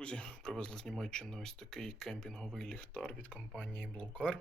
Друзі, привезли з Німеччини ось такий кемпінговий ліхтар від компанії Bluecar.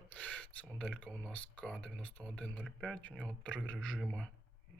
Це моделька у нас К9105. У нього три режими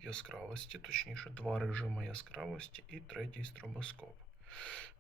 яскравості, точніше, два режими яскравості і третій стробоскоп.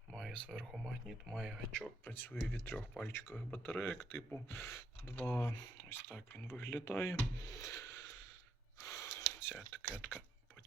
Має зверху магніт, має гачок, працює від трьох пальчикових батарейок типу 2. Ось так він виглядає. Ця етикетка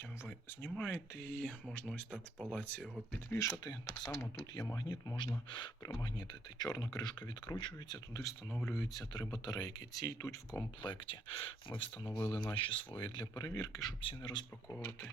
Ви знімаєте її, можна ось так в палаці його підвішати. Так само тут є магніт, можна примагнітити. Чорна кришка відкручується, туди встановлюються три батарейки. Ці йдуть в комплекті. Ми встановили наші свої для перевірки, щоб ці не розпаковувати.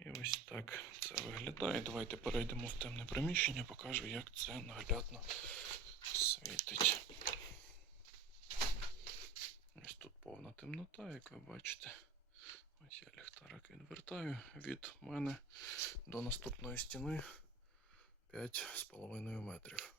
І ось так це виглядає. Давайте перейдемо в темне приміщення, покажу, як це наглядно світить. Ось тут повна темнота, як ви бачите. Ось я ліхтарик відвертаю від мене до наступної стіни 5,5 метрів.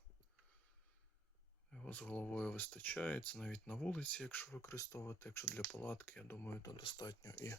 Його з головою вистачає, це навіть на вулиці, якщо використовувати, якщо для палатки, я думаю, то достатньо і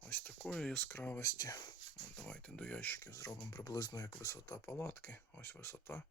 ось такої яскравості. Ну, Давайте до ящиків зробимо приблизно як висота палатки. Ось висота.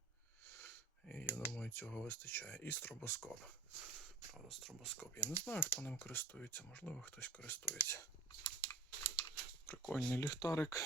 І я думаю, цього вистачає. І стробоскоп. Правда, стробоскоп. Я не знаю, хто ним користується, можливо, хтось користується. Прикольний ліхтарик.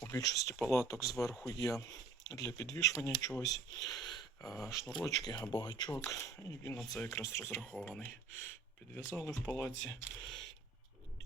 У більшості палаток зверху є для підвішування чогось, е, шнурочки або гачок, і він на це якраз розрахований. Підв'язали в палаці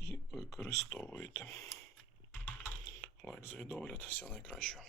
і використовуєте. Лайк за відогляд, все найкращого.